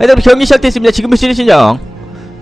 일단 경기 시작됐습니다. 지금은 신신영.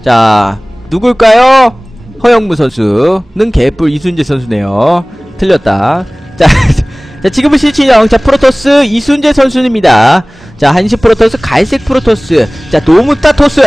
자, 누굴까요? 허영무 선수는 개뿔 이순재 선수네요. 틀렸다. 자, 자 지금은 신신영. 자, 프로토스 이순재 선수입니다. 자, 한시 프로토스, 갈색 프로토스. 자, 노무타 토스.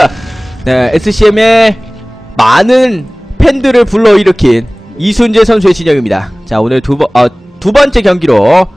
네, SCM의 많은 팬들을 불러일으킨 이순재 선수의 진영입니다. 자, 오늘 두 번, 어, 두 번째 경기로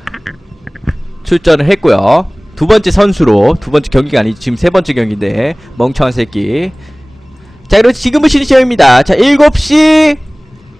출전을 했고요. 두 번째 선수로 두 번째 경기가 아니지 지금 세 번째 경기인데 멍청한 새끼. 자, 그리고 지금은 신시영입니다. 자, 7시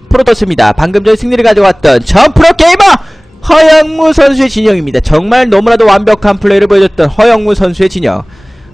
프로토스입니다. 방금 전에 승리를 가져왔던 전 프로게이머 허영무 선수의 진영입니다. 정말 너무나도 완벽한 플레이를 보여줬던 허영무 선수의 진영.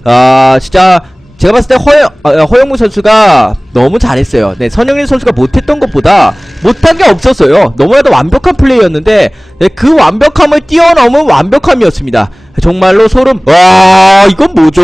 아, 진짜 제가 봤을 때 허영, 어, 허영무 선수가 너무 잘했어요. 네, 선영일 선수가 못했던 것보다 못한 게 없었어요. 너무나도 완벽한 플레이였는데 네, 그 완벽함을 뛰어넘은 완벽함이었습니다. 정말로 소름. 와, 이건 뭐죠?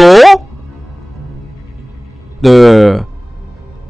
네.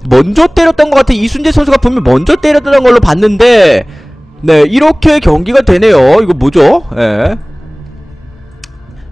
먼저 때렸던 것 같아. 이순재 선수가 분명 먼저 때렸던 걸로 봤는데, 네, 이렇게 경기가 되네요. 이거 뭐죠? 예.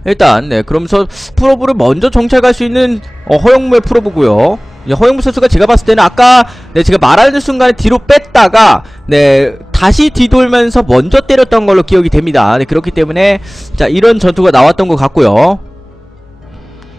일단, 네, 그러면서 프로브를 먼저 정찰 갈수 있는, 어, 허영무의 프로브고요 허영무 선수가 제가 봤을 때는 아까, 네, 제가 말하는 순간에 뒤로 뺐다가, 네, 다시 뒤돌면서 먼저 때렸던 걸로 기억이 됩니다. 네, 그렇기 때문에, 자, 이런 전투가 나왔던 것 같고요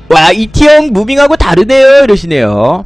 와, 이티형 무빙하고 다르네요. 이러시네요.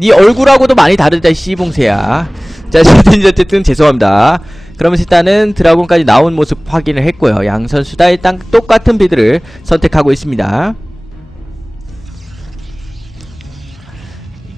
네 얼굴하고도 많이 다르다 씨봉새야 자 어쨌든 죄송합니다 그러면서 일단은 드라곤까지 나온 모습 확인을 했고요 양 선수 다 일단 똑같은 비드를 선택하고 있습니다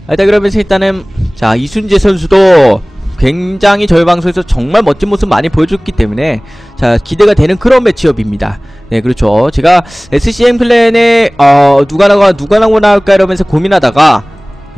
일단 그러면서 일단은 자 이순재 선수도 굉장히 저희 방송에서 정말 멋진 모습 많이 보여줬기 때문에 자 기대가 되는 그런 매치업입니다. 네 그렇죠. 제가 SCM 플랜에 어 누가 나가 누가 나고 나올까 이러면서 고민하다가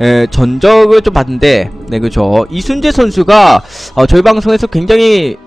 예, 전적을 좀 봤는데 네 그죠. 이순재 선수가 어, 저희 방송에서 굉장히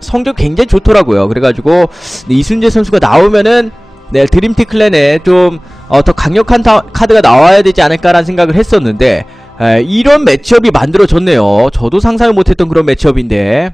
성적 굉장히 좋더라고요. 그래가지고 네, 이순재 선수가 나오면은 네 드림티 클랜에 좀 어, 더 강력한 타, 카드가 나와야 되지 않을까라는 생각을 했었는데 에, 이런 matchup이 만들어졌네요. 저도 상상을 못했던 그런 matchup인데.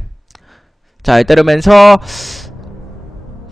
자 이러면서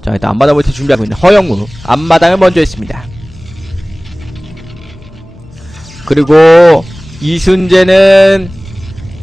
자 일단 앞마당부터 준비하고 있는 허영무 앞마당을 먼저 했습니다. 그리고 이순재는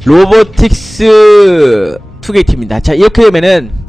robotics two gate입니다. 자 이렇게 되면은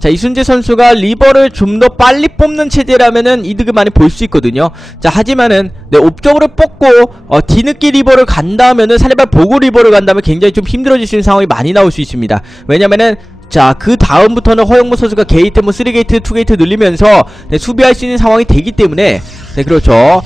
자 이순재 선수가 reaver를 좀 더 빨리 뽑는 체제라면은 이득을 많이 볼 수 있거든요. 자 하지만은 네 observer를 뽑고 어, 뒤늦게 reaver를 간다면은 사례발 보고 reaver를 간다면 굉장히 좀 힘들어질 수 있는 상황이 많이 나올 수 있습니다. 왜냐면은 자, 그 다음부터는 허영무 선수가 게이트 뭐 3게이트, 2게이트 늘리면서 네, 수비할 수 있는 상황이 되기 때문에 네, 그렇죠.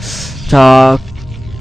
자,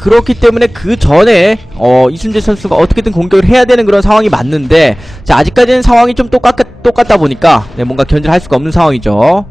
그렇기 때문에 그 전에 어 이순재 선수가 어떻게든 공격을 해야 되는 그런 상황이 맞는데 자 아직까지는 상황이 좀 똑같, 똑같다 보니까 네 뭔가 견제를 할 수가 없는 상황이죠.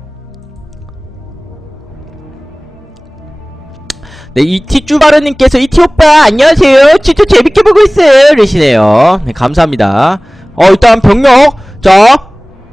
네 이티 쭈바르님께서 이티 오빠 안녕하세요. 진짜 재밌게 보고 있어요. 이러시네요. 네 감사합니다. 어 일단 병력. 자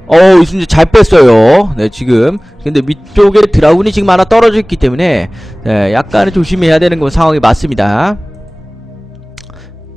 어, 이순재 잘 뺐어요. 네, 지금. 근데 위쪽에 드라군이 지금 하나 떨어져 있기 때문에, 네, 약간은 조심해야 되는 건 상황이 맞습니다.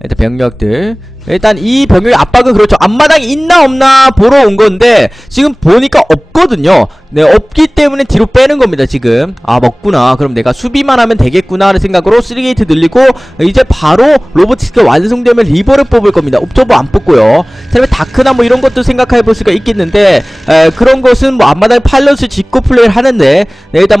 일단 병력들. 일단 이 병력의 압박은 그렇죠. 앞마당이 있나 없나 보러 온 건데 지금 보니까 없거든요. 네 없기 때문에 뒤로 빼는 겁니다 지금. 아 먹구나. 그럼 내가 수비만 하면 되겠구나 하는 생각으로 3게이트 늘리고 이제 바로 robotics가 완성되면 reaver를 뽑을 겁니다. 옵저버 안 뽑고요. 그다음에 dark나 뭐 이런 것도 생각해 볼 수가 있겠는데 에, 그런 것은 뭐 앞마당에 pylon을 짓고 플레이를 하는데 네, 일단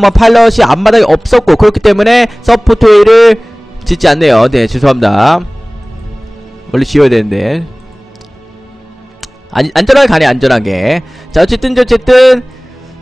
뭐 pylon이 앞마당에 없었고 그렇기 때문에 support bay를 짓지 않네요. 네 죄송합니다 원래 지어야 되는데. 안, 안전하게 가네 안전하게. 자 어쨌든 어쨌든.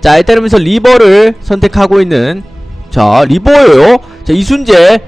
자 일단 이러면서 reaver를 선택하고 있는. 자 reaver예요. 자 이순재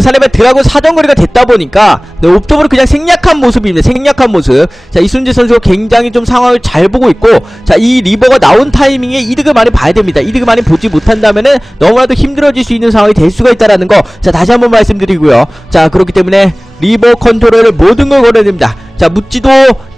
사례발 dragoon 사정거리가 됐다 보니까 네, observer를 그냥 생략한 모습입니다. 생략한 모습. 자 이순재 선수가 굉장히 좀 상황을 잘 보고 있고 자 이 reaver가 나온 타이밍에 이득을 많이 봐야 됩니다. 이득을 많이 보지 못한다면은 너무나도 힘들어질 수 있는 상황이 될 수가 있다라는 거 자 다시 한번 말씀드리고요. 자 그렇기 때문에 reaver 컨트롤을 모든 걸 걸어야 됩니다. 자 묻지도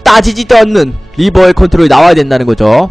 따지지도 않는 reaver의 컨트롤이 나와야 된다는 거죠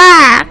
까!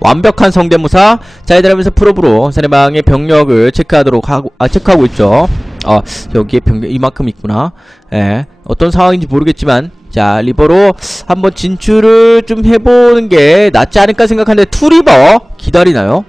완벽한 성대모사. 자 이러면서 probe로 상대방의 병력을 체크하도록 하고 아 체크하고 있죠. 어 여기에 병력 이만큼 있구나. 예 어떤 상황인지 모르겠지만 자 reaver로 한번 진출을 좀 해보는 게 낫지 않을까 생각하는데 two reaver 기다리나요?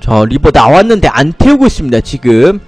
자 reaver 나왔는데 안 태우고 있습니다 지금.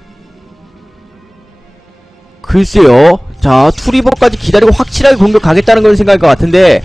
글쎄요. 자 two reaver까지 기다리고 확실하게 공격 가겠다는 걸 생각할 것 같은데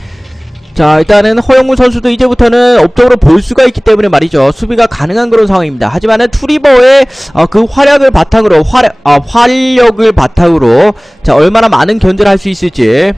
자 일단은 허영무 선수도 이제부터는 observer로 볼 수가 있기 때문에 말이죠. 수비가 가능한 그런 상황입니다. 하지만은 two reaver의 어, 그 활약을 바탕으로 활, 아, 활력을 바탕으로 자 얼마나 많은 견제를 할 수 있을지.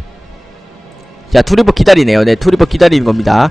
자 two reaver 기다리네요. 네 two reaver 기다리는 겁니다.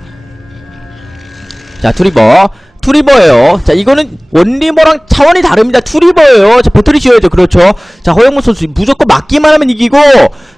자 two reaver. two reaver예요. 자 이거는 one reaver랑 차원이 다릅니다. two reaver예요. 자 배터리 지어야죠. 그렇죠? 자 허영무 선수 무조건 맞기만 하면 이기고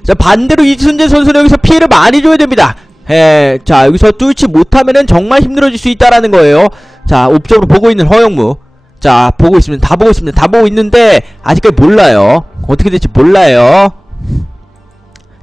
자 반대로 이순재 선수는 여기서 피해를 많이 줘야 됩니다 예, 자 여기서 뚫지 못하면은 정말 힘들어질 수 있다라는 거예요. 자 옵적으로 보고 있는 허영무. 자 보고 있습니다. 다 보고 있습니다. 다 보고 있는데 아직까지 몰라요. 어떻게 될지 몰라요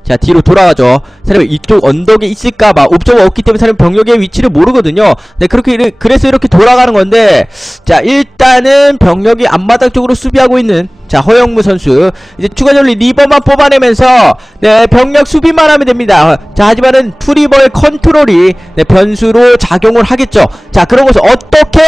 자 뒤로 돌아가죠. 사람이 이쪽 언덕에 있을까봐 옵저가 없기 때문에 사람이 병력의 위치를 모르거든요. 네 그렇게 그래서 이렇게 돌아가는 건데 자 일단은 병력이 앞마당 쪽으로 수비하고 있는 자 허영무 선수. 이제 추가적으로 reaver만 뽑아내면서 네 병력 수비만 하면 됩니다. 자 하지만은 two reaver의 컨트롤이 네 변수로 작용을 하겠죠. 자 그러고서 어떻게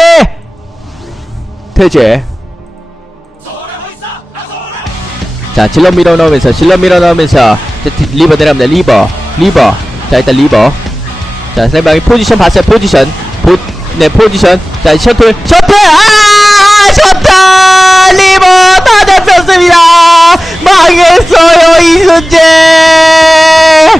대제 자 zealot 밀어 넣으면서 zealot 밀어 넣으면서 자, 디- reaver 내려갑니다. reaver reaver. 자 일단 reaver. 자 상대방이 포지션 봤어요. 포지션. 보, 네 포지션. 자 셔틀 셔틀! 아 셔틀! reaver 다 잡혔습니다. 망했어요 이순재!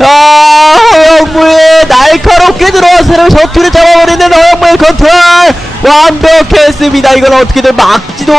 아 허영무의 날카롭게 들어와서 셔틀을 잡아버리는 허영무의 컨트롤 완벽했습니다. 이건 어떻게든 막지도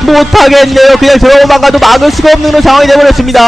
못하겠네요. 그냥 들어오만 가도 막을 수가 없는 상황이 되어버렸습니다.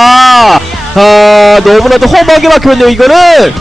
아 너무나도 험하게 막혔네요 이거는.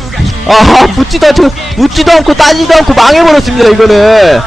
아 묻지도 않고 묻지도 않고 따지도 않고 망해버렸습니다 이거는.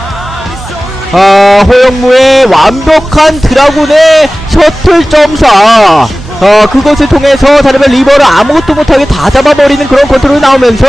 아 허영무의 완벽한 dragoon의 셔틀 점사. 어 그것을 통해서 다르면 reaver를 아무것도 못하게 다 잡아버리는 그런 컨트롤이 나오면서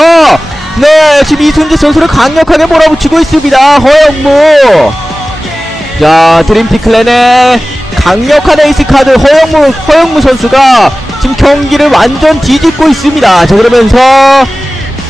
네 지금 이순재 선수를 강력하게 몰아붙이고 있습니다. 허영무. 자 드림팀 clan의 강력한 에이스 카드 허영무 허영무 선수가 지금 경기를 완전 뒤집고 있습니다. 자 그러면서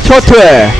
셔틀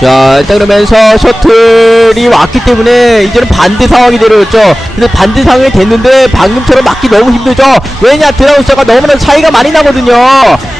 자 일단 그러면서 셔틀이 왔기 때문에 이제는 반대 상황이 되어졌죠. 근데 반대 상황이 됐는데 방금처럼 막기 너무 힘들죠. 왜냐 dragoon 수가 너무나 차이가 많이 나거든요.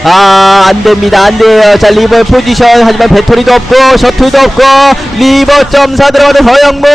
아 안됩니다. 안돼요. 자 reaver의 포지션. 하지만 배터리도 없고 셔틀도 없고 reaver 점사 들어가는 허영무.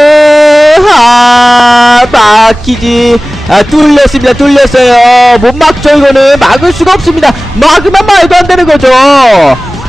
아 막히지. 아 뚫렸습니다. 뚫렸어요. 못 막죠 이거는. 막을 수가 없습니다. 막으면 말도 안 되는 거죠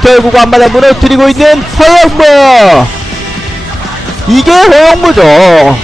결국 앞마다 무너뜨리고 있는 허영무. 이게 허영무죠.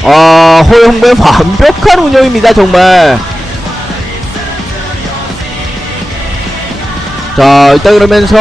아 허영무의 완벽한 운영입니다 정말. 자 일단 그러면서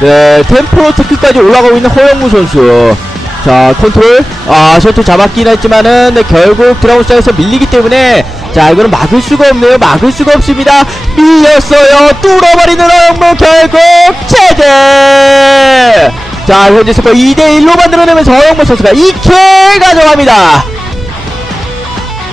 네 템포로 테크까지 올라가고 있는 허영무 선수 자 컨트롤. 아 셔틀 잡았긴 했지만은 네, 결국 드라곤스타에서 밀리기 때문에 자 이거는 막을 수가 없네요. 막을 수가 없습니다. 밀렸어요. 뚫어버리는 허영무 결국 체제 자 현재 스코어 2대1로 만들어내면서 허영무 선수가 2킬 가져갑니다.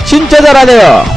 진짜 잘하네요